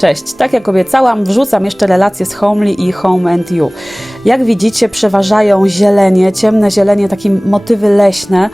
Cześć, tak jak obiecałam, wrzucam jeszcze relacje z Homely i Home and You. Jak widzicie, przeważają zielenie, ciemne zielenie, takie motywy leśne.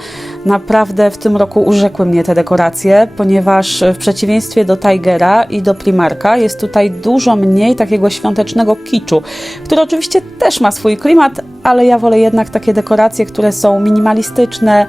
Naprawdę w tym roku urzekły mnie te dekoracje, ponieważ w przeciwieństwie do Tigera i do Primarka jest tutaj dużo mniej takiego świątecznego kiczu, który oczywiście też ma swój klimat, ale ja wolę jednak takie dekoracje, które są minimalistyczne,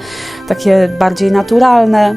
takie bardziej naturalne.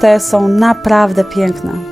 Te są naprawdę piękne.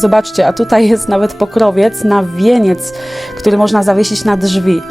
Zobaczcie, a tutaj jest nawet pokrowiec na wieniec, który można zawiesić na drzwi.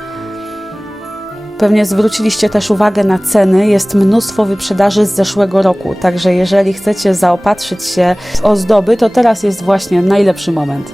Pewnie zwróciliście też uwagę na ceny. Jest mnóstwo wyprzedaży z zeszłego roku, także jeżeli chcecie zaopatrzyć się w ozdoby, to teraz jest właśnie najlepszy moment.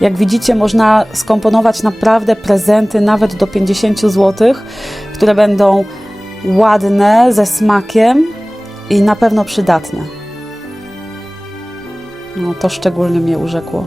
Jak widzicie, można skomponować naprawdę prezenty nawet do 50 zł, które będą ładne, ze smakiem i na pewno przydatne. No to szczególnie mnie urzekło.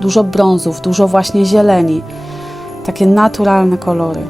Dużo brązów, dużo właśnie zieleni. Takie naturalne kolory.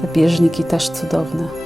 Te bieżniki też cudowne.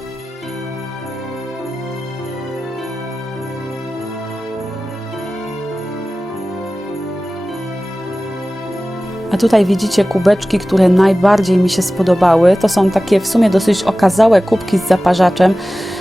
A tutaj widzicie kubeczki, które najbardziej mi się spodobały. To są takie w sumie dosyć okazałe kubki z zaparzaczem.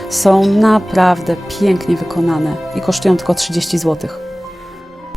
Są naprawdę pięknie wykonane i kosztują tylko 30 zł.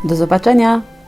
Do zobaczenia!